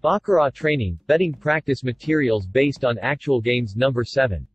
Baccarat Training, Betting Practice Materials based on actual games Number 7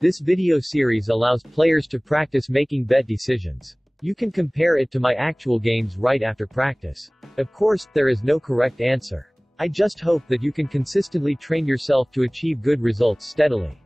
This video series allows players to practice making bet decisions. You can compare it to my actual games right after practice. Of course, there is no correct answer. I just hope that you can consistently train yourself to achieve good results steadily.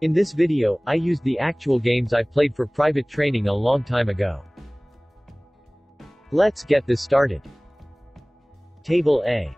In this video, I used the actual games I played for private training a long time ago. Let's get this started. Table A.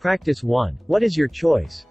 Practice 1. What is your choice?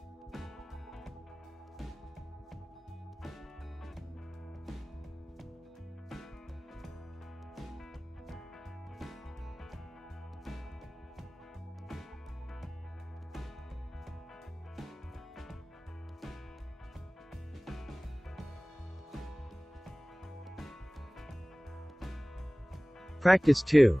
Practice 2.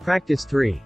Practice 3.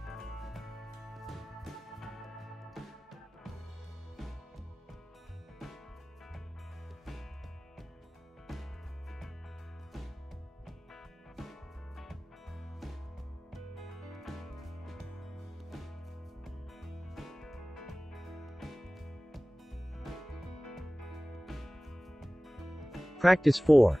Practice 4.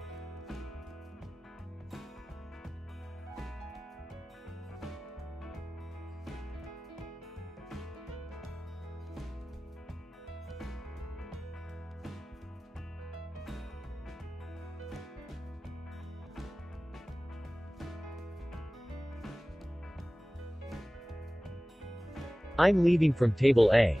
I'm leaving from Table A.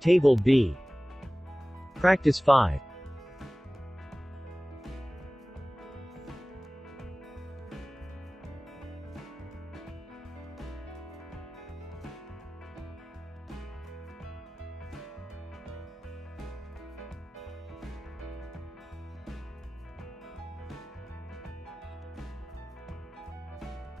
Table B. Practice 5.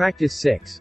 Practice 6.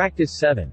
Practice 7.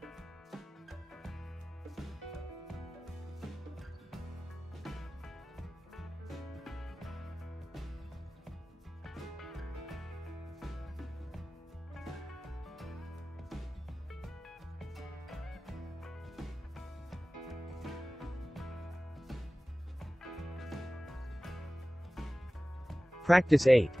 Practice 8.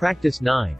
Practice 9.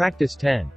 Practice 10.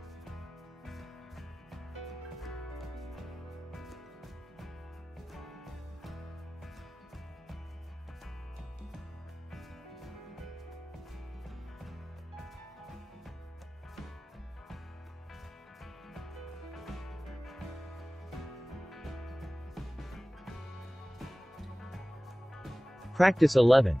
Practice 11.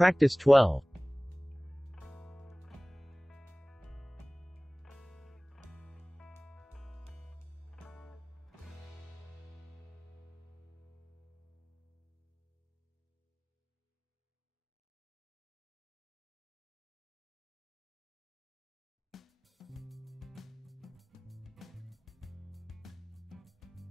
Practice 12.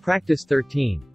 Practice 13.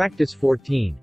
Practice 14.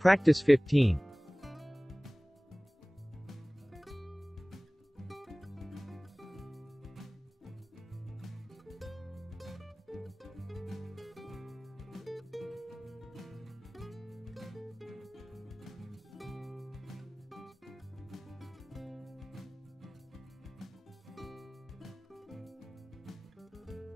Practice 15.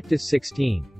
Practice 16.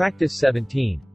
Practice 17.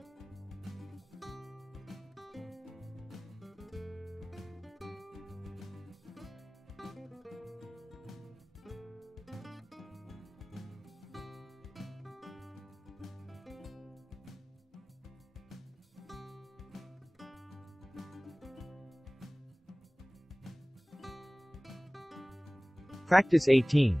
Practice 18.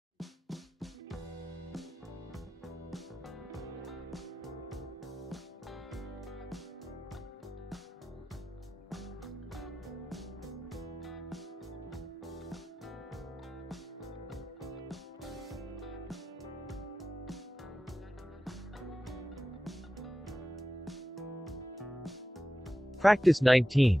Practice 19.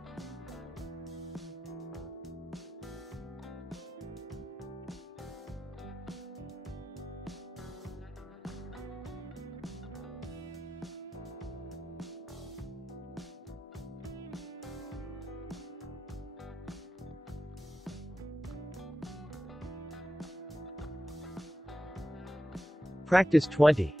Practice 20.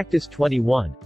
Practice 21.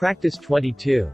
Practice 22.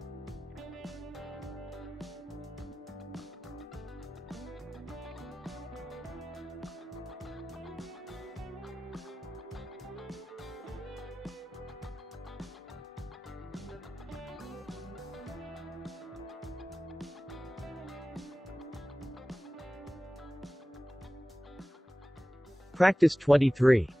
Practice 23.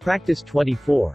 Practice 24.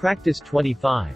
Practice 25.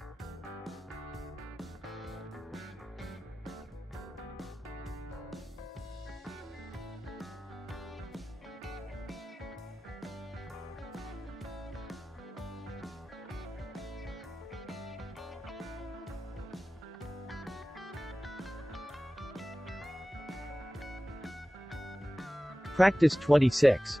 Practice 26.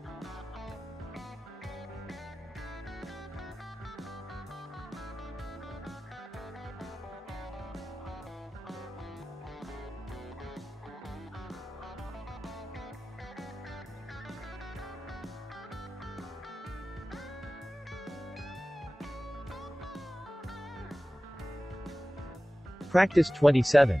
Practice 27.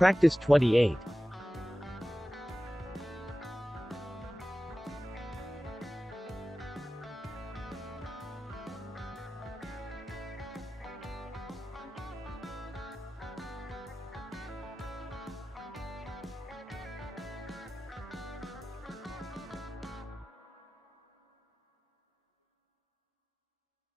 Practice 28.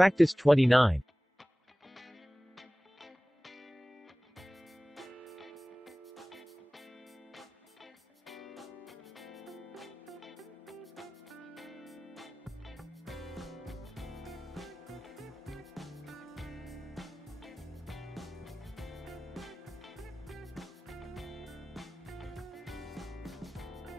Practice 29.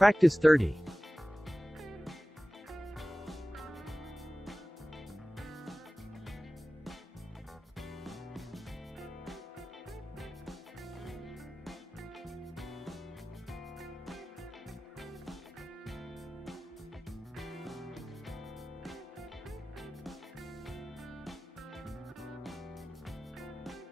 Practice 30.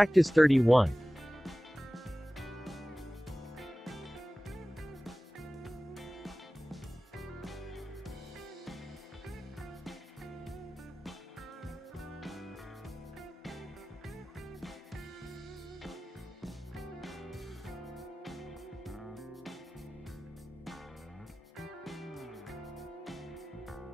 Practice 31.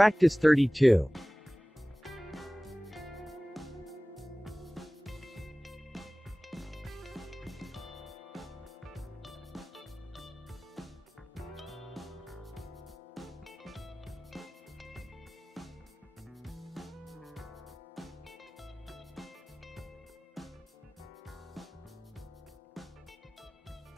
Practice 32.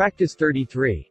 Practice 33.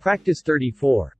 Practice 34.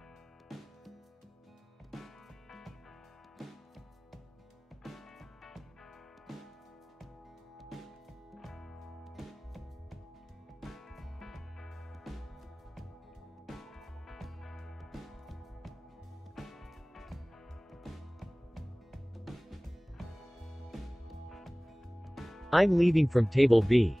I'm leaving from table B.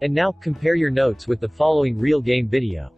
And now, compare your notes with the following real game video.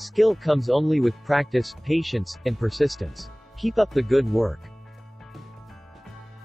Skill comes only with practice, patience, and persistence. Keep up the good work.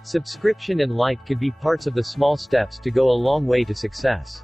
Subscription and like could be parts of the small steps to go a long way to success.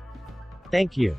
Thank you.